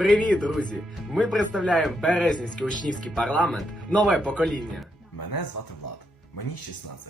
Привіт, друзі! Ми представляємо Березнівський учнівський парламент нове покоління. Мене звати Влад, мені 16.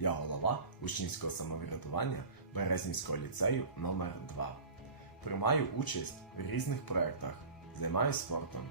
Я голова учнівського самоврядування Березнівського ліцею номер 2 Приймаю участь в різних проєктах, займаюся спортом.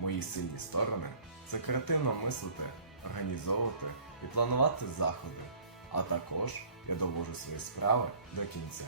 Мої сильні сторони це креативно мислити, організовувати і планувати заходи. А також я довожу свої справи до кінця.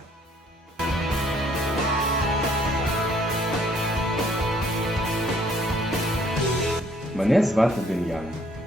Мене звати Дем'ян,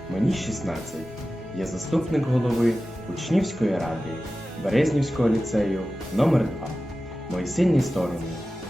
мені 16. Я заступник голови Учнівської ради Березнівського ліцею номер 2 Мої сильні сторони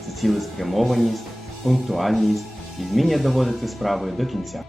це цілеспрямованість, пунктуальність і вміння доводити справи до кінця.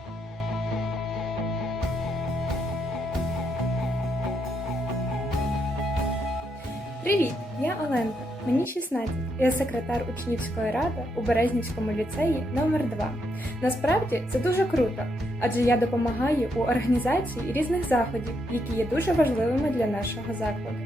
Привіт, я Оленка. Мені 16. Я секретар учнівської ради у Березнівському ліцеї номер 2 Насправді це дуже круто, адже я допомагаю у організації різних заходів, які є дуже важливими для нашого закладу.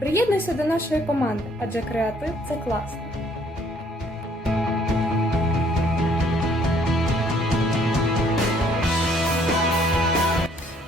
Приєднуйся до нашої команди, адже креатив це класно.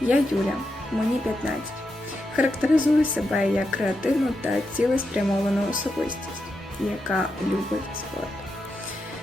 Я Юля, мені 15. Характеризую себе як креативну та цілеспрямовану особистість, яка любить спорт.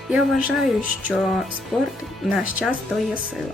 Я вважаю, що спорт в наш час то є сила.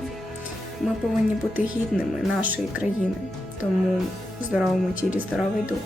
Ми повинні бути гідними нашої країни, тому в здоровому тілі здоровий дух.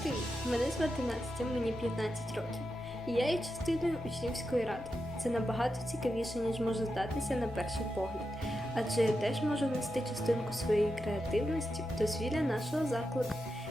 Всім! Мене звати Настя, мені 15 років. І я є частиною учнівської ради. Це набагато цікавіше, ніж може здатися на перший погляд. Адже я теж можу внести частинку своєї креативності дозвілля нашого закладу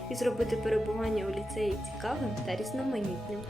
і зробити перебування у ліцеї цікавим та різноманітним.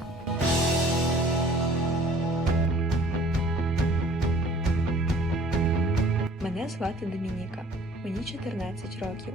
Мене звати Домініка, мені 14 років.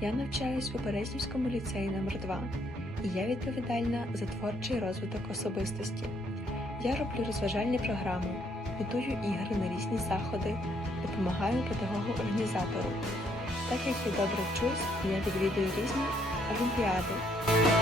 Я навчаюсь у Березнівському ліцеї номер 2 і я відповідальна за творчий розвиток особистості. Я роблю розважальні програми, готую ігри на різні заходи, допомагаю педагогу-організатору. Так як я добре вчусь, я відвідую різні олімпіади.